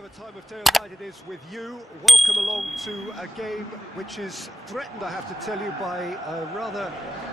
whatever time of day or night it is with you, welcome along to a game which is threatened, I have to tell you, by a rather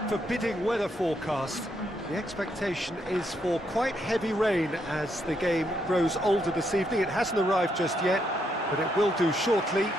forbidding weather forecast. The expectation is for quite heavy rain as the game grows older this evening. It hasn't arrived just yet, but it will do shortly.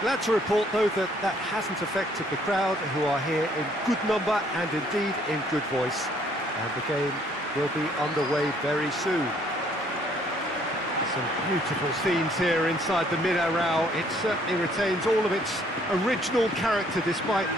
Glad to report, though, that that hasn't affected the crowd, who are here in good number and indeed in good voice. And the game will be underway very soon. Some beautiful scenes here inside the Mineirão. It certainly retains all of its original character despite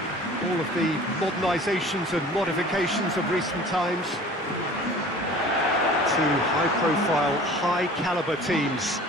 all of the modernisations and modifications of recent times. Two high-profile, high-caliber teams.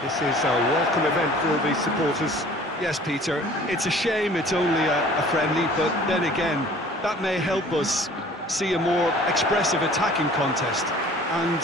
This is a welcome event for all these supporters. Yes, Peter, it's a shame it's only a, a friendly, but then again, that may help us see a more expressive attacking contest. And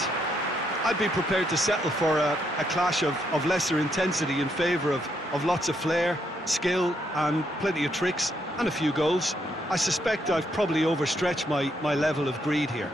I'd be prepared to settle for a, a clash of, of, lesser intensity in favour of, of lots of flair, skill and plenty of tricks and a few goals. I suspect I've probably overstretched my, my level of greed here.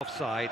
Offside.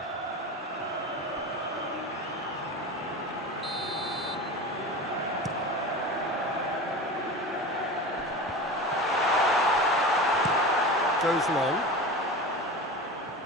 Goes long.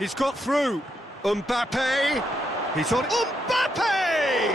He's got through. Mbappe. He's on Mbappe!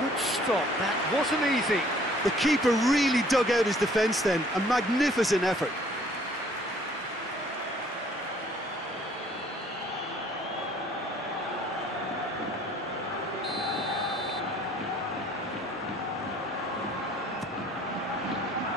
Good stop, that wasn't easy. The keeper really dug out his defence then, a magnificent effort.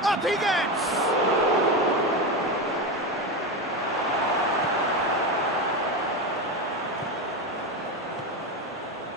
Up he gets!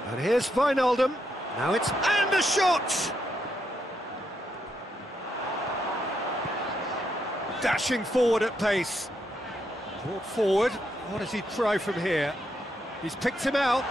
And here's Wijnaldum. Now it's... And a shot! Dashing forward at pace. Brought forward. What does he try from here? He's picked him out.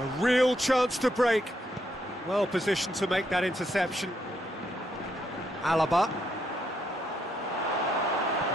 A real chance to break. Well positioned to make that interception. Alaba.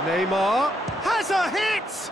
Neymar has a hit!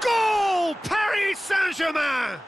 Goal! Paris Saint-Germain!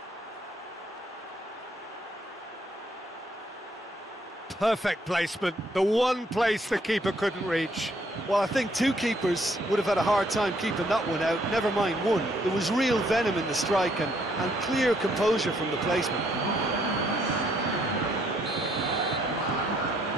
Perfect placement, the one place the keeper couldn't reach. Well, I think two keepers would have had a hard time keeping that one out, never mind one. There was real venom in the strike and, and clear composure from the placement.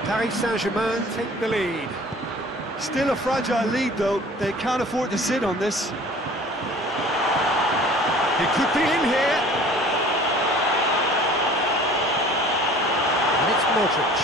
Paris Saint-Germain take the lead. Still a fragile lead, though. They can't afford to sit on this. He could be in here. And it's Modric.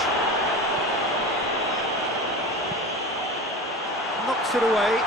Knocks it away.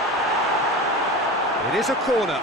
It is a corner.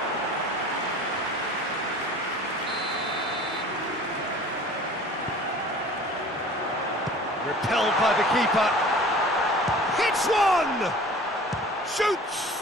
Repelled by the keeper. Hits one! Shoots!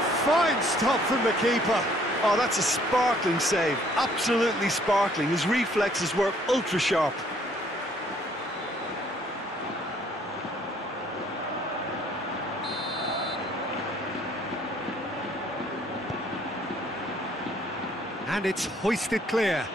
Fine stop from the keeper. Oh, that's a sparkling save. Absolutely sparkling. His reflexes were ultra sharp. And it's hoisted clear.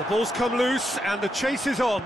The ball's come loose and the chase is on.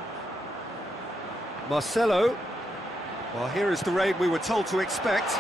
Marcelo. Well, here is the raid we were told to expect.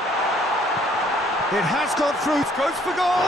It has gone through, goes for goal!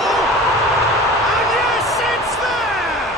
And yes, it's there!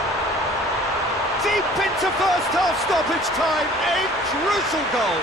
Deep into first half stoppage time, a crucial goal.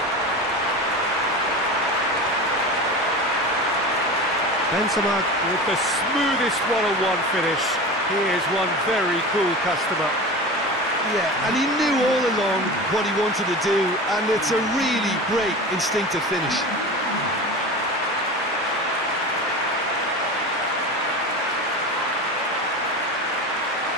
Benzema with the smoothest one-on-one finish. He is one very cool customer. Yeah, and he knew all along what he wanted to do, and it's a really great instinctive finish.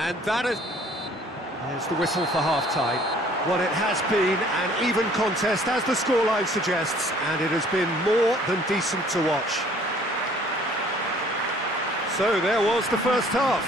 And that is... There's the whistle for half-time. What it has been an even contest, as the scoreline suggests, and it has been more than decent to watch. So there was the first half.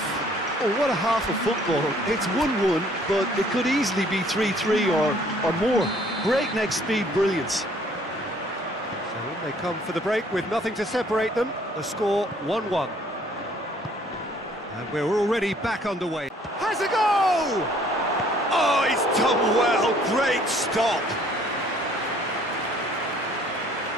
Oh, what a half of football. It's 1-1, but it could easily be 3-3 or, or more. Breakneck speed brilliance. So they come for the break with nothing to separate them. The score 1-1. And we're already back underway. Has a go! Oh, he's done well. Great stop.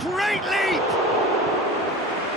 Great leap!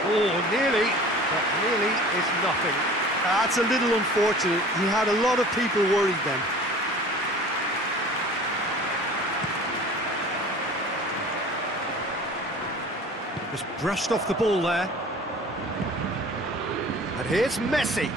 Oh, nearly, but nearly is nothing. That's a little unfortunate. He had a lot of people worried then. Just brushed off the ball there. And here's Messi.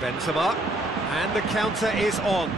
Benzema. And the counter is on.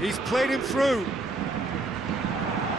He's played him through.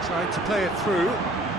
Tried to play it through.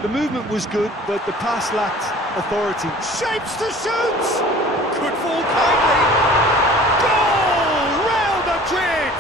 The movement was good, but the pass lacked authority. Shapes to shoot! Could fall kindly. Goal! Real Madrid!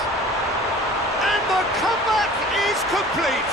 And the comeback is complete.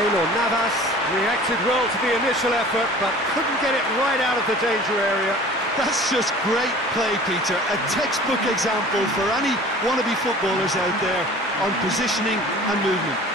Keylor Navas reacted well to the initial effort, but couldn't get it right out of the danger area. That's just great play, Peter. A textbook example for any wannabe footballers out there on positioning and movement.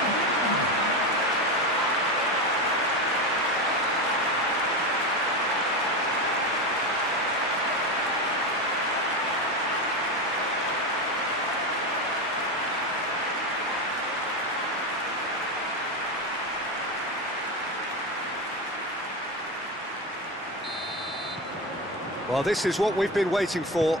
Well, this is what we've been waiting for.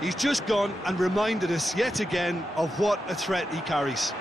He's just gone and reminded us yet again of what a threat he carries.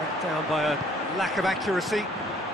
Let down by a lack of accuracy.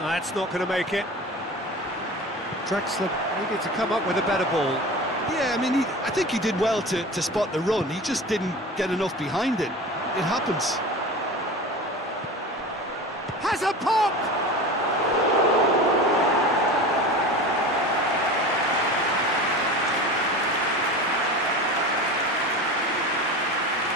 That's not going to make it. Draxler needed to come up with a better ball. Yeah, I mean, he, I think he did well to, to spot the run. He just didn't get enough behind it. It happens. Has a pop!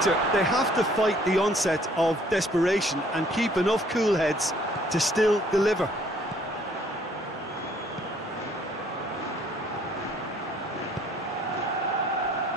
Peter, they have to fight the onset of desperation and keep enough cool heads to still deliver.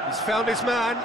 He's found his man.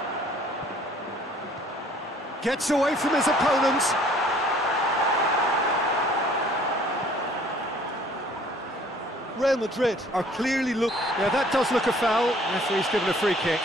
Gets away from his opponent. Real Madrid are clearly look. Yeah, that does look a foul. Referee's given a free kick.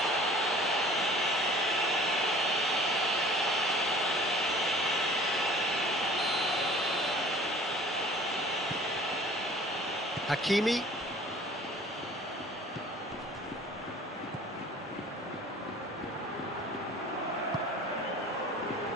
Hakimi.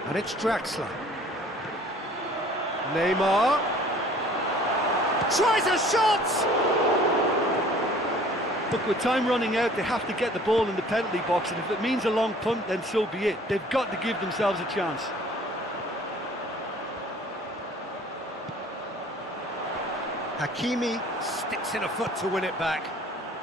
And it's Draxler. Neymar. Tries a shot! Look, with time running out, they have to get the ball in the penalty box, and if it means a long punt, then so be it. They've got to give themselves a chance. Hakimi sticks in a foot to win it back.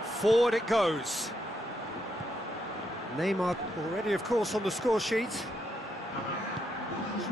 Forward it goes. Neymar already, of course, on the score sheet.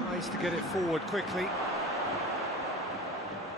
Tries to get it forward quickly.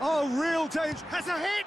Oh, real danger. Has a hit!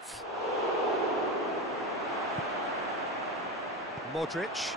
Modric.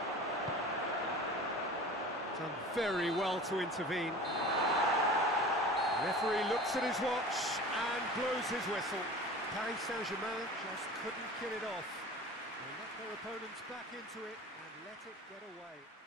Done very well to intervene. Referee looks at his watch and blows his whistle. Paris Saint-Germain just couldn't kill it off. They let their opponents back into it and let it get away.